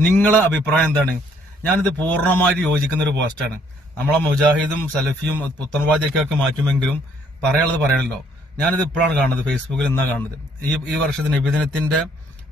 നിങ്ങളെ അഭിപ്രായം എന്താണ്? ഞാനിത് പൂർണമായിട്ട് യോജിക്കുന്ന ഒരു പോസ്റ്റാണ് നമ്മളെ മുജാഹിദും സലഫിയും പുത്തൻവാദിയൊക്കെ ഒക്കെ മാറ്റുമെങ്കിലും പറയാനുള്ളത് പറയണല്ലോ. ഞാനിത് ഇപ്പോഴാണ് കാണുന്നത് ഫേസ്ബുക്കിൽ എന്നാ കാണുന്നത്. ഈ ഈ വർഷത്തെ നബിദിനത്തിന്റെ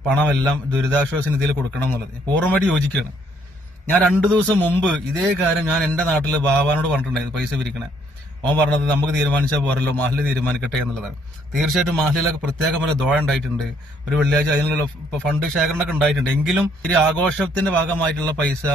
പണമെല്ലാം ദുരിതാശ്വാസ നിധിയിൽ കൊടുക്കണം എന്നുള്ളത്. പൂർണമായിട്ട് യോജിക്കുകയാണ്. ഞാൻ രണ്ടു ദിവസം മുമ്പ് ഇതേ കാര്യം ഞാൻ എന്റെ നാട്ടിൽ ബാബാനോട് പറഞ്ഞിട്ടുണ്ടായിരുന്നു പൈസ പിരിക്കണേ. ഓൻ പറഞ്ഞത് നമുക്ക് തീരുമാനിച്ചാൽ പോരല്ലോ മാഹിൽ തീരുമാനിക്കട്ടെ എന്നുള്ളതാണ്. തീർച്ചയായിട്ടും മാഹിലൊക്കെ പ്രത്യേകമായ ദോഴ ഉണ്ടായിട്ടുണ്ട്. ഒരു വെള്ളിയാഴ്ച അതിനുള്ള ഫണ്ട് ശേഖരണമൊക്കെ ഉണ്ടായിട്ടുണ്ട്. എങ്കിലും ഈ ആഘോഷത്തിന്റെ ഭാഗമായിട്ടുള്ള പൈസ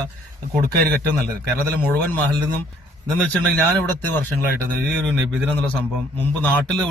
കൊടുക്കായിരിക്കും ഏറ്റവും നല്ലത്. കേരളത്തിലെ മുഴുവൻ മാഹിൽ നിന്നും എന്താന്ന് വെച്ചിട്ടുണ്ടെങ്കിൽ ഞാൻ ഇവിടുത്തെ വർഷങ്ങളായിട്ട് ഈ ഒരു നബിദിനം എന്നുള്ള സംഭവം മുമ്പ് നാട്ടിൽ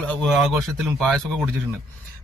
ആഘോഷത്തിലും പായസമൊക്കെ കുടിച്ചിട്ടുണ്ട്.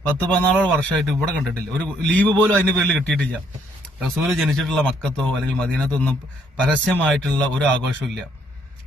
പത്ത് പതിനാലോളം വർഷമായിട്ട് ഇവിടെ കണ്ടിട്ടില്ല. ഒരു ലീവ് പോലും അതിന്റെ പേരിൽ കിട്ടിയിട്ടില്ല. റസൂൽ ജനിച്ചിട്ടുള്ള മക്കത്തോ അല്ലെങ്കിൽ മദീനത്തോ ഒന്നും പരസ്യമായിട്ടുള്ള ഒരു ആഘോഷവും ഇല്ല.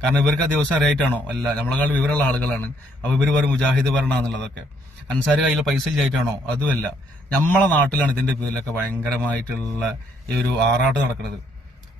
കാരണം ഇവർക്ക് ആ ദിവസം അറിയായിട്ടാണോ? അല്ല നമ്മളെക്കാൾ വിവരമുള്ള ആളുകളാണ്. അപ്പൊ ഇവർ പറയും മുജാഹിദ് ഭരണാന്നുള്ളതൊക്കെ അൻസാരി കയ്യിൽ പൈസ ഇല്ലായിട്ടാണോ? അതുമല്ല. നമ്മളെ നാട്ടിലാണ് ഇതിന്റെ പേരിലൊക്കെ ഭയങ്കരമായിട്ടുള്ള ഈ ഒരു ആറാട്ട് നടക്കുന്നത്.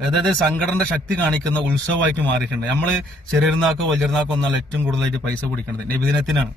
അതായത് സംഘടനയുടെ ശക്തി കാണിക്കുന്ന ഉത്സവമായിട്ട് മാറിയിട്ടുണ്ട്. നമ്മൾ ചെറിയനാക്കോ വലിയനാക്കോ ഒന്നാണ് ഏറ്റവും കൂടുതലായിട്ട് പൈസ പിടിക്കുന്നത് നബിദിനത്തിനാണ്.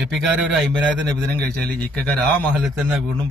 എ പിക്കാർ ഒരു അമ്പതിനായിരത്തിന് നബിദിനം കഴിച്ചാൽ ഇക്കാർ ആ മഹലിൽ തന്നെ വീണ്ടും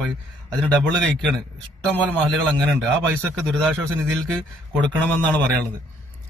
അതിന് ഡബിൾ കഴിക്കാണ്. ഇഷ്ടംപോലെ മഹലുകൾ അങ്ങനെ ഉണ്ട് ആ പൈസ ഒക്കെ ദുരിതാശ്വാസ നിധിയിലേക്ക് കൊടുക്കണമെന്നാണ് പറയാനുള്ളത്.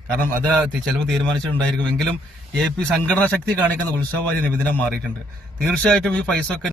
കാരണം അത് ചിലപ്പോൾ തീരുമാനിച്ചിട്ടുണ്ടായിരിക്കും. എങ്കിലും എ പി സംഘടനാ ശക്തി കാണിക്കുന്ന ഉത്സവമായി നബിദിനം മാറിയിട്ടുണ്ട്. തീർച്ചയായിട്ടും ഈ പൈസ ഒക്കെ